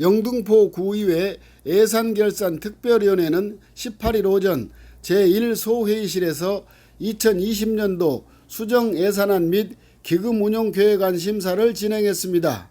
영등포 구의회 예산결산 특별위원회는 18일 오전 제1소회의실에서 2020년도 수정 예산안 및 기금 운용 계획안 심사를 진행했습니다.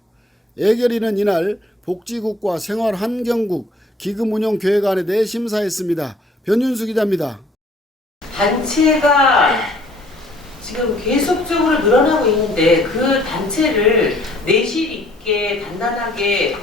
예결위는 이날 복지국과 생활환경국 기금 운용 계획안에 대해 심사했습니다. 변윤수 기자입니다. 단체가 지금 계속적으로 늘어나고 있는데 그 단체를 내실 있게 단단하게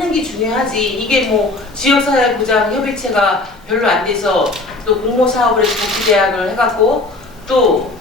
하는 게 중요하지. 이게 뭐 지역사회 보장 협의체가 별로 안 돼서 또 공모 사업을 해서 복지대학을 해갖고 또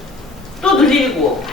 또 늘리고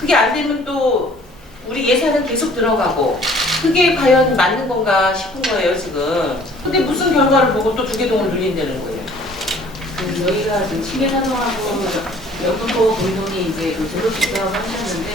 그게 안 되면 또 우리 예산은 계속 들어가고 그게 과연 맞는 건가 싶은 거예요 지금. 근데 무슨 결과를 보고 또 두 개 동을 늘린다는 거예요. 그 저희가 지금 치매산업하고 영등포 공동이 이제 그 사업 하셨는데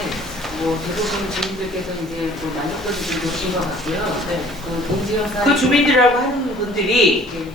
뭐 대부분 주민들께서 이제 뭐 만족도도 좀 높으신 것 같고요. 네. 그 사업 그 주민들이라고 하는 분들이 예,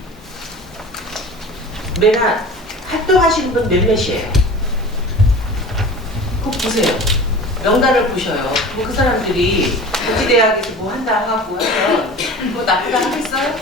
매날 활동하시는 분 몇몇이에요. 그거 보세요. 명단을 보셔요. 그그 사람들이 국지대학에서 뭐 한다 하고 하면 그거 나쁘다 하겠어요?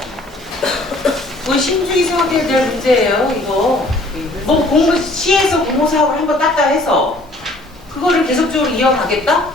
그건 심중히 생각해야 될 문제예요, 이거. 예, 뭐 공부, 시에서 공모 사업을 한번 땄다 해서 그거를 계속적으로 이어가겠다?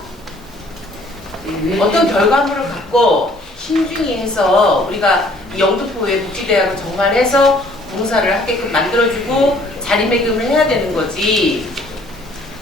예, 왜- 어떤 결과물을 갖고 신중히 해서 우리가 이 영등포의 복지대학을 정관해서 봉사를 하게끔 만들어주고 자리매김을 해야 되는 거지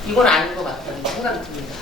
이건 아닌 것 같다는 생각이 듭니다.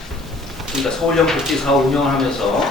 그러니까 서울형 복지 사업 운영을 하면서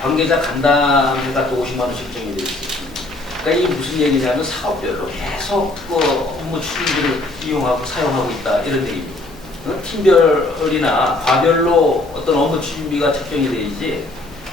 관계자 간담회가 또 50만 원씩 정해져 있습니다. 그러니까 이게 무슨 얘기냐면 사업별로 계속 그 업무 추진들을 이용하고 사용하고 있다 이런 얘기입니다. 어? 팀별이나 과별로 어떤 업무 추진비가 책정이 되지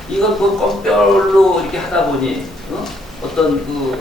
이건 그 건별로 이렇게 하다 보니 어? 어떤 그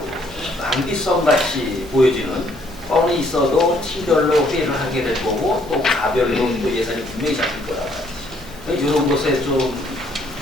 낭비성 같이 보여지는 건이 있어도 팀별로 회의를 하게 될 거고 또 과별로 또 예산이 분명히 잡힐 거라 이런 것에 좀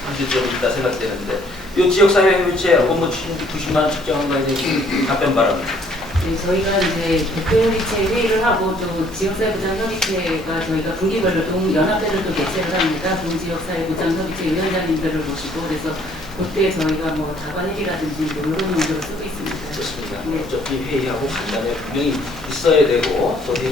문제점이 있다 생각되는데 이 지역사회 협의체 업무 추진비 90만 원 측정한 거에 대해서 답변 바랍니다. 네, 저희가 이제 대표협의체 회의를 하고 또 지역사회보장 협의체가 저희가 분기별로 동 연합회를 또 개최를 합니다. 동지역사회보장 협의체 위원장님들을 모시고 그래서 그때 저희가 뭐 다관회의라든지 뭐 이런 용도로 쓰고 있습니다. 그렇습니다. 네. 어차피 회의하고 간담회 분명히 있어야 되고 또 회의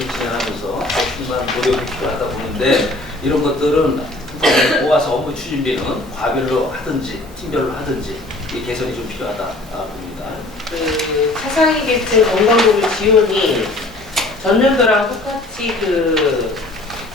진행하면서 필요한 노력이 필요하다 보는데 이런 것들은 모아서 업무 추진비는 과별로 하든지 팀별로 하든지 이 개선이 좀 필요하다 아, 봅니다. 그 차상위 계층 건강보험 지원이 전년도랑 똑같이 그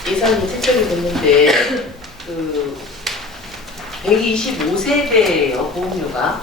예산이 책정이 됐는데 그 125세대예요 보험료가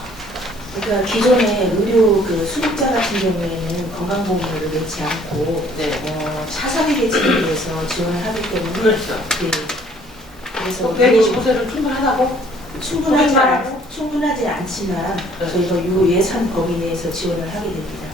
그러니까 기존에 의료 그 수급자 같은 경우에는 건강보험료를 내지 않고 네 어, 차상위 계층에 대해서 지원을 하기 때문에 그렇죠. 네. 그래서 그 125세는 충분하다고? 충분하지 그런 않, 충분하지 않지만 네. 저희가 요 예산 범위 내에서 지원을 하게 됩니다.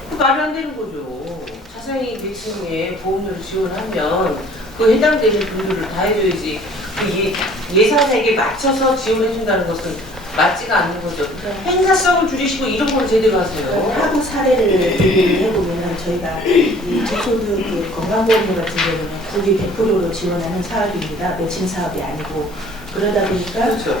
그 말이 안 되는 거죠. 차상위 계층에 보험료를 지원하면 그 해당되는 분들을 다 해줘야지. 그 예, 예산액에 맞춰서 지원해준다는 것은 맞지가 않는 거죠. 행사성을 줄이시고 이런 걸 제대로 하세요. 하도 사례를 대비를 해보면 저희가 이 저소득 그 건강보험료 같은 경우는 국이 100%로 지원하는 사업입니다. 매칭 사업이 아니고 그러다 보니까 그렇죠.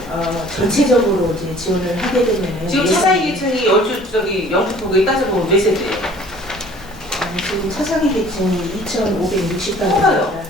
어, 전체적으로 이제 지원을 하게 되면은 지금 예산이- 차상위 계층이 얼추 저기 영주포에 따져보면 몇 세대예요? 어, 지금 차상위 계층이 2,560가구입니다. 커요.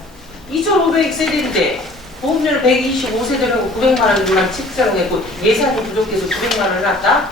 2,500세대인데 보험료를 125세대라고 900만 원만 책정했고 예산이 부족해서 900만 원을 놨다?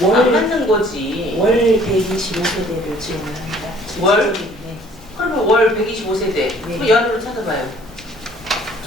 안 월, 맞는 거지. 월 125세대를 지원을 합니다. 월? 네. 그러면 월 125세대. 그럼 연으로 찾아봐요.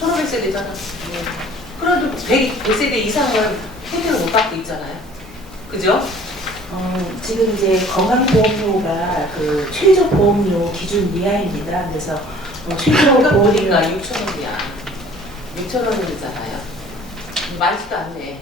1,500세대잖아. 그래도 100, 100세대 이상은 혜택을 못 받고 있잖아요. 그죠? 어, 지금 이제 건강보험료가 그 최저 보험료 기준 이하입니다. 그래서 어, 최저 그러니까 보험료 보니까 6천 원이야. 6천 원이잖아요. 많지도 않네.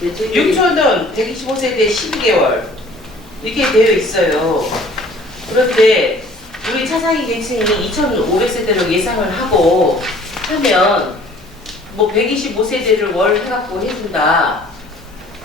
6천 원 125세대 12개월 이렇게 되어 있어요. 그런데 우리 차상위 계층이 2,500세대로 예상을 하고 하면 뭐 125세대를 월 해갖고 해준다.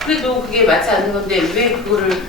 그래도 그게 맞지 않는 건데 왜 그거를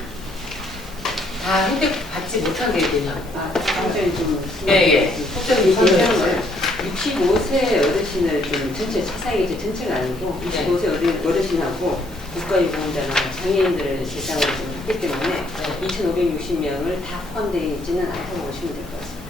다 혜택 받지 못하게 되냐고. 아, 굉장히 좀 예, 예. 걱정이 되는 65세 어르신 어르신을 좀 전체 차상이 이제 전체가 아니고 25세 어린 어르신하고 국가유공자나 장애인들을 대상으로 좀 했기 때문에 2,560명을 다 포함되어 있지는 않다고 보시면 될 것 같습니다.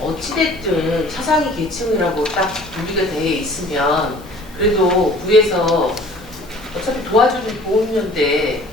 어찌됐든 차상위 계층이라고 딱 분리가 되어 있으면 그래도 부에서 어차피 도와주는 보험료인데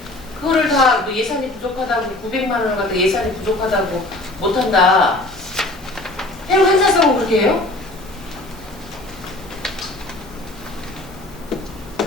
그거를 다뭐 예산이 부족하다고 900만 원을 갖다 예산이 부족하다고 못한다. 해로 행사성은 그렇게 해요?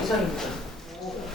이상입니다.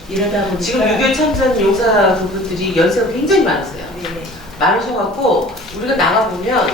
이러다 보니까 지금 6.25 참전 용사 그분들이 연세가 굉장히 많으세요. 네, 많으셔갖고 우리가 나가보면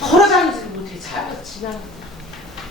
걸어다니지 못해 잘. 지나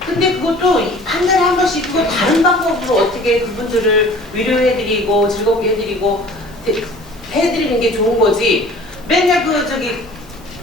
근데 그것도 한 달에 한 번씩 그거 다른 방법으로 어떻게 그분들을 위로해드리고 즐겁게 해드리고 해- 해드리는 게 좋은 거지. 맨날 그 저기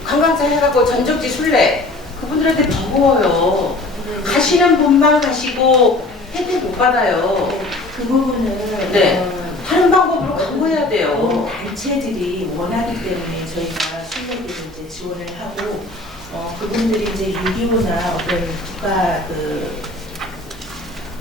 관광차 해갖고 전적지 순례 그분들한테 버거워요. 가시는 분만 가시고 혜택 못 받아요. 그 부분을 네. 어, 다른 방법으로 광고해야 돼요. 어, 단체들이 원하기 때문에 저희가 순례들을 이제 지원을 하고 어, 그분들이 이제 6.25나 어떤 국가 그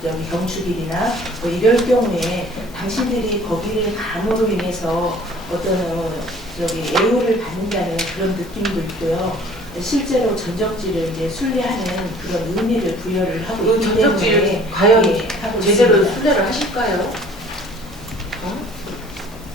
여기 경축일이나 뭐 이럴 경우에 당신들이 거기를 감으로 인해서 어떤 어, 저기 애호를 받는다는 그런 느낌도 있고요. 실제로 전적지를 이제 순례하는 그런 의미를 부여를 하고 그 있기 전적지를 때문에 과연 예, 하고 제대로 있습니다. 순례를 하실까요? 어?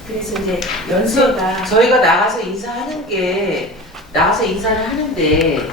그래서 이제 연세가 그래서 저희가 나가서 인사하는 게 나가서 인사를 하는데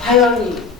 과연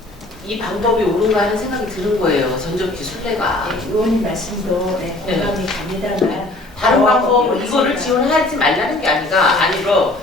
이- 이 방법이 옳은가 하는 생각이 드는 거예요. 전적지 순례가 네, 의원님 말씀도 네, 네. 공감이 갑니다만 다른 어, 방법 연세가- 이거를 지원하지 말라는 게 아니라 아니로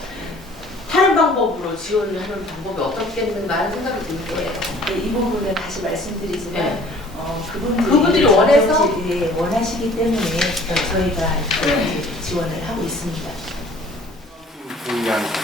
다른 방법으로 지원을 하는 방법이 어떻겠는가 하는 생각이 드는 거예요. 네, 이 부분은 다시 말씀드리지만 네. 어, 그분들이, 그분들이 원해서? 전적지를 원하시기 때문에 저희가 이제 지원을 하고 있습니다.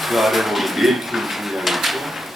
그 아래로 네일 키운 공장이 있고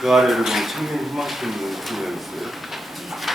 그 아래로 보면 청년 희망 키우는 공장이 있어요.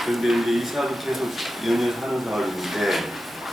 그런데 이제 이 사업이 계속 연이어 사는 사업인데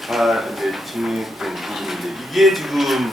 다 이제 진행된 부분인데 이게 지금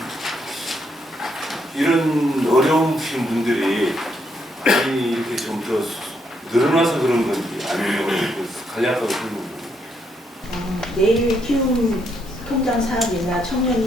이런 어려우신 분들이 많이 이렇게 좀 더 늘어나서 그런 건지 아니면 관리하다고 그런 건지 음, 내일 키움 통장 사업이나 청년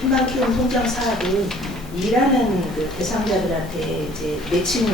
희망 키움 통장 사업은 일하는 그 대상자들한테 이제 매칭을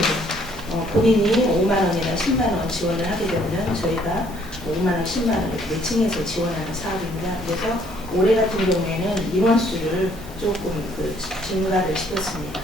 어, 본인이 5만 원이나 10만 원 지원을 하게 되면 저희가 5만 원, 10만 원 이렇게 매칭해서 지원하는 사업입니다. 그래서 올해 같은 경우에는 인원 수를 조금 그 증가를 시켰습니다.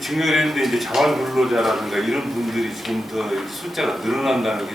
증명을 했는데 이제 자활 근로자라든가 이런 분들이 지금 더 숫자가 늘어난다는 게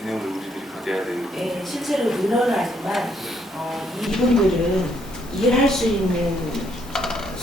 개념을 우리들이 가져야 되는 거예요. 예, 실제로 늘어나지만 어, 이분들은 일할 수 있는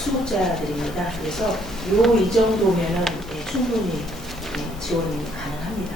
수급자들입니다. 그래서 요 이 정도면은 예, 충분히 예, 지원이 가능합니다.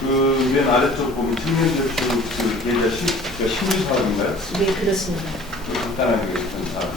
그맨 아래쪽 보면 청년저축 그 계좌 시, 그 신문 사업인가요? 네, 그렇습니다. 그 간단하게 어떤 사업.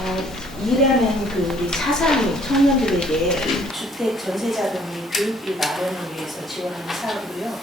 어, 일하는 그 우리 차상위 청년들에게 주택 전세 자금 및 교육비 마련을 위해서 지원하는 사업이고요.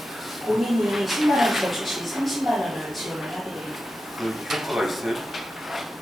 본인이 10만 원 저축 시 30만 원을 지원을 하게 됩니다. 그 효과가 있어요?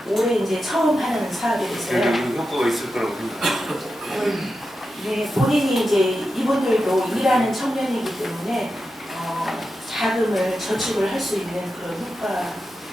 올해 이제 처음 하는 사업이라서요. 그러니까 이런 효과가 있을 거라고 생각합니다. 네, 본인이 이제 이분들도 일하는 청년이기 때문에 어, 자금을 저축을 할 수 있는 그런 효과가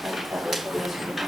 있다고 보여집니다.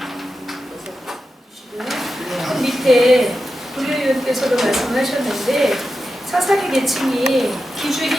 그래서 그 밑에 부교위원께서도 말씀하셨는데 사사기 계층이 기준이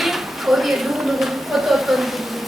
어디에 누구누구 어떤 어떤? 그러니까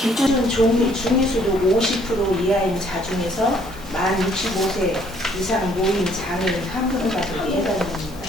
기준 중, 중위수도 50% 이하인 자 중에서 만 65세 이상 노인 장애인 한 분 가족이 해당됩니다.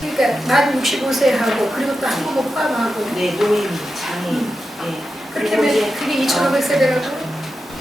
그러니까 만 65세하고 그리고 또한 부모 포함하고 네, 노인 장애인. 네. 그렇게 그리고 하면 이제, 그게 어, 2,500세대라고?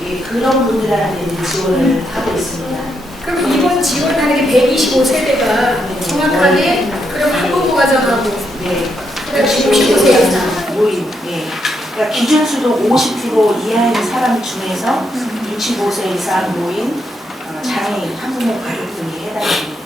예, 그런 분들한테 이제 지원을 하고 있습니다. 그럼 이번 지원하는 게 125세대가 정확하게 그럼 한 부모 가정하고 네. 그다음에 65세 이상 노인. 예. 그러니까 기준수도 50% 이하인 사람 중에서 65세 이상 노인, 어, 장애인 한 분의 가족 등이 해당됩니다.